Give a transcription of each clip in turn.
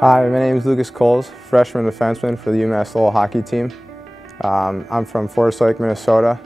Hi, my name is Lucas Kohls, freshman defenseman for the UMass Lowell hockey team. Um, I'm from Forest Lake, Minnesota,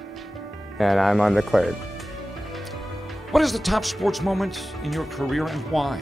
and I'm undeclared. What is the top sports moment in your career and why?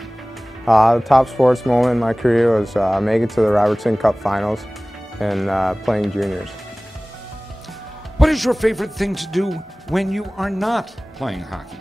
Uh, the top sports moment in my career was uh, making it to the Robertson Cup Finals and uh, playing juniors. What is your favorite thing to do when you are not playing hockey?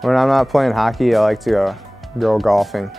When I'm not playing hockey, I like to go golfing.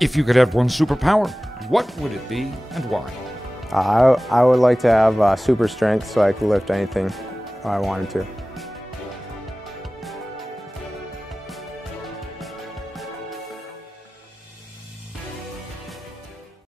If you could have one superpower, what would it be and why? Uh, I, I would like to have uh, super strength so I could lift anything I wanted to.